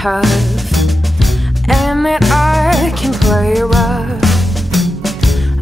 tough and that I can play rough.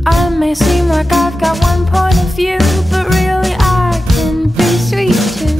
I may seem like I've got one point of view, but really I can be sweet too.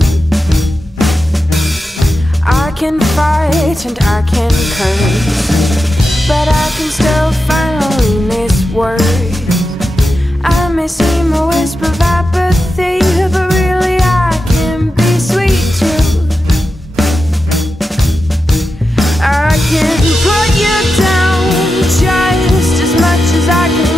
I can fight and I can curse, but I can still finally.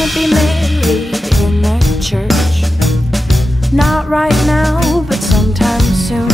gonna be married in that church. Not right now, but sometime soon.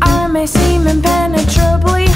I may seem impenetrably